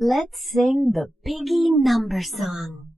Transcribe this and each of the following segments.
Let's sing the piggy number song.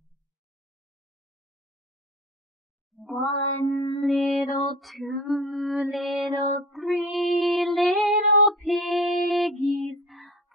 One little, two little, three little piggies,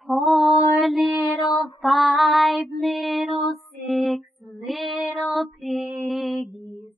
four little, five little, six little piggies,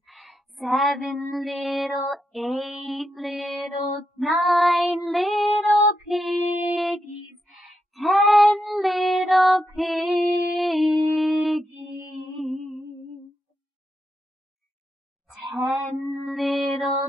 seven little, eight little, nine little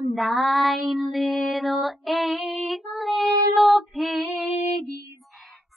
nine little, eight little piggies,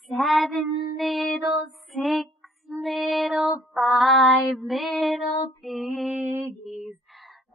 seven little, six little, five little piggies,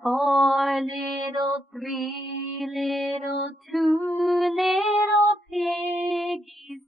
four little, three little, two little piggies,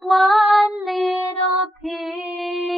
one little piggy.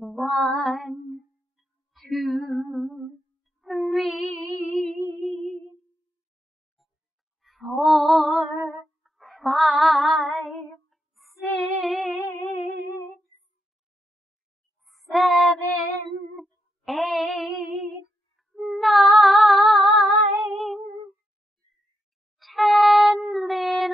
One, two,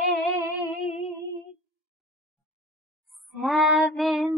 eight, seven,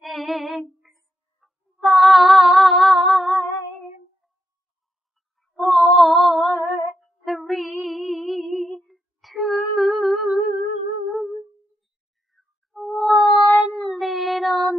six, five, four, three, two, one little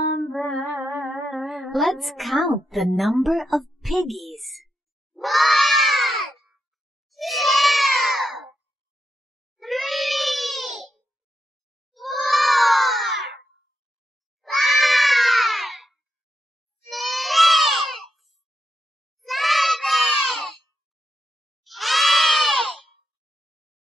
number. Let's count the number of piggies. One, two, three, four, five, six, seven, eight,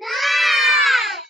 nine,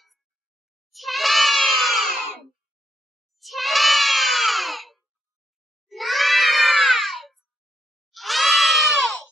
ten, ten, nine, eight,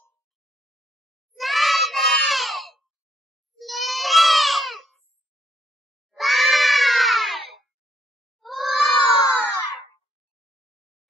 seven, six, five, four,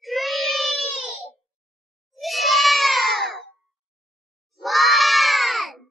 three, two, one.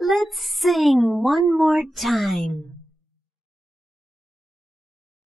Let's sing one more time.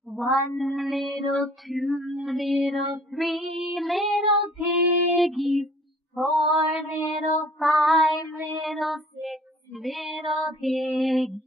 One little, two little, three little piggies, four little, five little, six little piggies,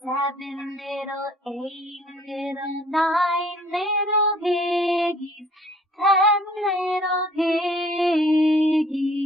seven little, eight little, nine little piggies, ten little piggies.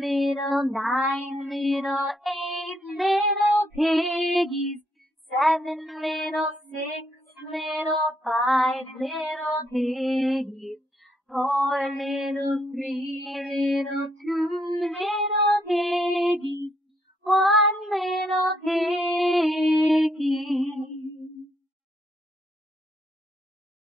Little, nine little, eight little piggies, seven little, six little, five little piggies, four little,